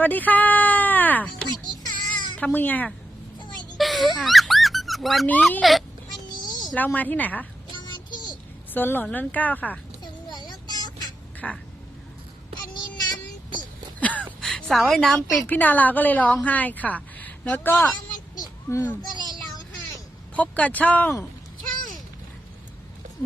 สวัสดีค่ะ สวัสดีค่ะทำมือไงค่ะสวัสดีอะ วันนี้ วันนี้เรามาที่ไหนคะ เรามาที่สวนหลวงร่นเกล้าค่ะ สวนหลวงโลกเก้าค่ะ ค่ะ ตอนนี้น้ำปิด สาวว่ายน้ำปิดพี่นาราก็เลยร้องไห้ค่ะ แล้วก็น้ำมันปิดอืม ก็เลยร้องไห้ พบกับช่องช่อง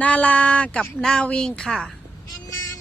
นารากับนาวิงค่ะอันนาลากับดาวินค่ะ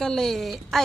ก็เลยไอ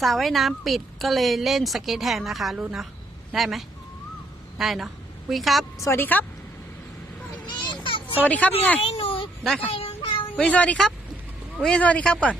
สาวว่ายน้ำปิดก็เลยเล่นสเก็ตแทนนะคะรู้เนาะได้ไหมได้เนาะวิงครับ สวัสดีครับคุณแม่ค่ะสวัสดีครับยังไงให้หนูได้ค่ะใส่รองเท้าวิงสวัสดีครับวิงสวัสดีครับก่อน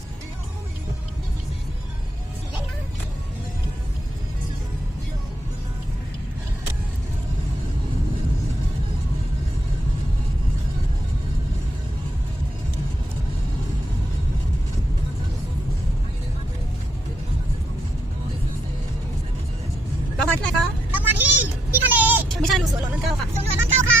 เรามาที่ไหนคะเรามาที่ที่ทะเลไม่ใช่ลูกสวนหลวงร่นเกล้าค่ะสวนหลวงโลกเก้าค่ะ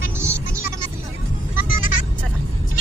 วันนี้วันนี้เราจะมาสวนหลวงโลกเก้านะคะใช่ค่ะใช่ไหม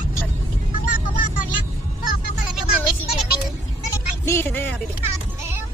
เพราะว่าเพราะว่าตอนเนี้ยพ่อพ่อก็เลยไม่ว่างก็เลยไปถึงก็เลยไปนี่ถึงแน่ค่ะเด็กข้าวถึงแล้ว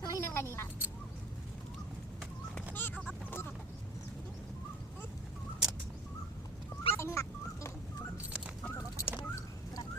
เฮ้ยเรื่องอะไรดีล่ะแม่เอาเอานี่ค่ะเอาใส่มือหลัก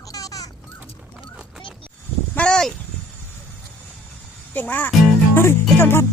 ไม่ได้ป่ะ ๆมา เก่งมากเฮ้ยไม่ชนกัน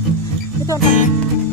ไม่ชนกัน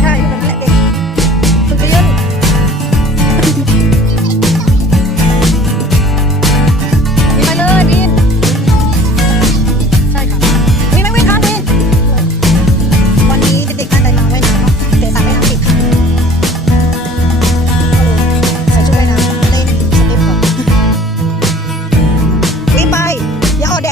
ใช่แบบนั้นแหละเด็กฝึกเยอะ